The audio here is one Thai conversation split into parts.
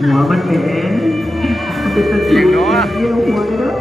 หัวมันแหมมันเป็นตะเกียบเยี่ยวหัวเลยนะ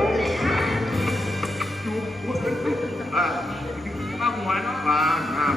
มาหัวเนาะมาห้าม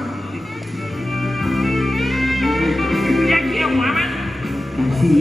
แยกเขี้ยวหัวมันกาซี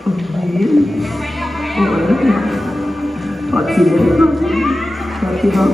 โอ้ยโอ้ยถอดสีเลยถอดสีเนาะ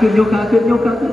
ขึ้นยกขาขึ้นยกขาขึ้น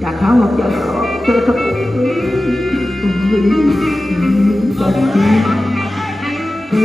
อยากขาออกอยากขาออกเจอครับ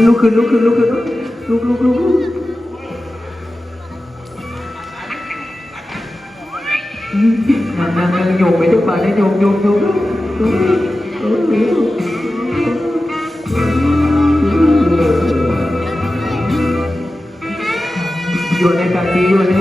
ลุกขึ้นลุกขึ้นลุกขึ้นลุกลุกลุกลุกนั่งนั่งโยกไปทุกบาทนะโยกโยกโยกโยกโยก อยู่ในตาจีอยู่ใน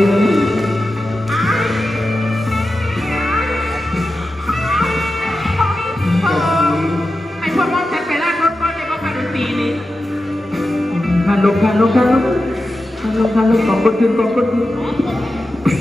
ไอ้พวกมองฉันไปลากรถก็เลยว่าการดนตรีนี่คันลงคันลงคันลงคันลงคันลงกองคนขึ้นกองคนขึ้น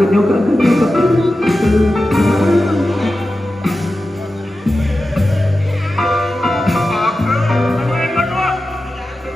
ขาขึ้นยกขาขึ้นยกขาขึ้น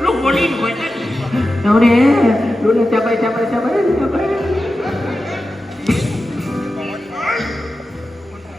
ลูกโบลิ่งหัวใจเอาเนี่ยรู้แล้วจะไปจะไปจะไปจะไป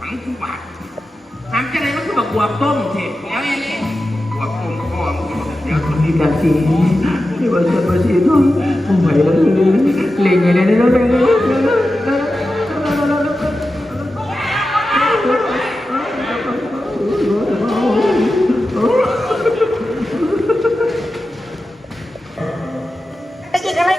หังกูบาดหังจะไหนมันคือแบบบวบต้มเถอะแล้วไอ้นี่หัวกลมพ่อเดี๋ยวมีกาจีที่ว่าจะมาสีน้อง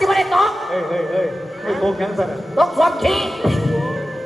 นักลงมึงก็จะไม่ได้ตกเฮ้ยเฮ้ยเฮ้ยไม่โกงยังสัตว์อะตกสวามขี้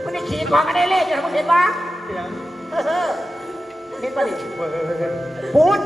มึงได้ขี่ของกันได้เล่นอยู่นะมึงเห็นปะยังเออเห็นปะนี่เฮ้ยเฮ้ยเฮ้ยเฮ้ยปูน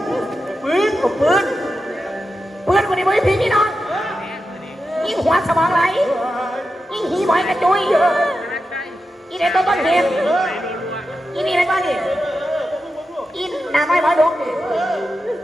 ปืนกับปืนปืนคนนี้ไม่พี่พี่น้องยิงหัวสมองไหลยิงหีบอยกระจุยอีเด็กตัวต้นเหตุอีนี่อะไรบ้างนี่อีนางไม้บอยดงนี่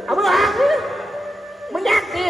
เอาเมื่อมึงแยกสิ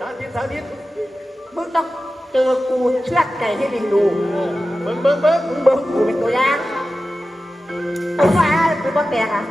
สาธิตสาธิต มึงต้องเจอกูเชือดไก่ให้ลิงดูเบิ้งเบิ้งเบิ้งมึงเบิ่งกูเป็นตัวอย่างเอาว่ากูบ่แตกอะ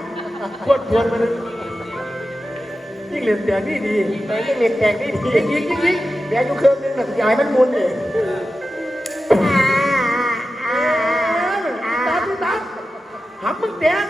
ปวดปวดมันยิ่งเล่นแต่นี่ดีแต่ยังเล็กแตกนี่ดียิงยิงยิงยิงเดี๋ยวอยู่เครื่องนึงหนักใหญ่มันมุนเลยตาตาหำมึงแดง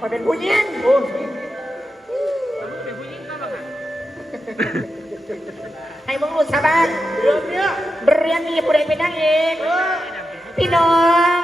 มันเป็นผู้หญิงโอ้ยเป็นผู้หญิงก็แบบนั้น ให้มึงรู้สบายเดือนเนี้ยเรียนดีผู้ใดเป็นนางเอกพี่น้อง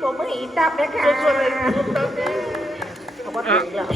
ผมไม่อีตับนะคะตัวส่วนอะไรรวมตามนี้เขาบอกถูกแล้ว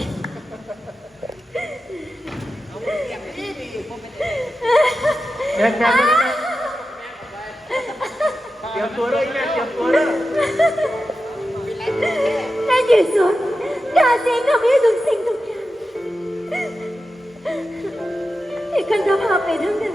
แม่งแม่งแม่งเตรียมตัวเลยแม่เตรียมตัวเลยในที่สุดกาเซียงทำให้ทุกสิ่ง ไปทั้งนั้น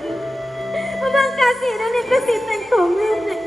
เพราะบางกาเซีนั้นเนี่ยก็สิแต่งตัวแม่เลย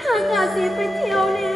พากาเซีไปเที่ยวเนี่ย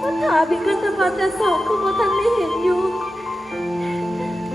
ก็ถามพี่กันจะพาแต่สองก็มาทันไม่เห็นอยู่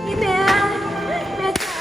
นี่แม่แม่จ๋า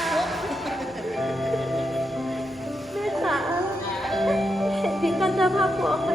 แม่จ๋าเห็นพี่กันจะพาผัวไปอ้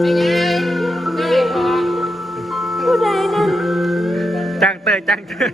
ไม่ไงได้พอผู้ใดนั้นจังเตยจังเตย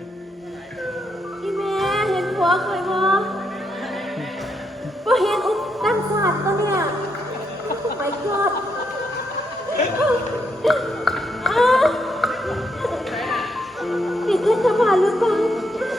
อีแม่เห็นหัวเคยบ่บ่เห็นอุ๊บตั้งสาตัวเนี่ยไปกอดนี่ขึ้นสะพานหรือเปล่า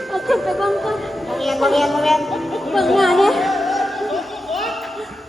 เอาขึ้นไปบ้างก่อนเรียนเรียนเรียนเบิ่งหน้าเนี่ย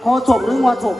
โคศกหรืองัวศก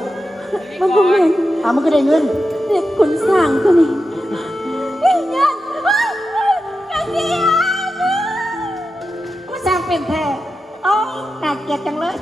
มันบ่เห็นอะมันก็ได้เงินเด็กขุนสร้างตัวนี้เฮ้ยยันอ้าวกระเทียมมาสร้างเป็นแท้โอ้ยน่าเกลียดจังเลย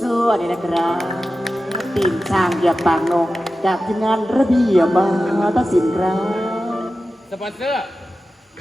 สู้ๆนี่นะครับตีนช้างเหยียบปากนกจากทีมงานระเบียบมาตัดสินครับสปอนเซอร์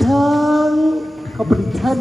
ทั้งขอบคุณท่าน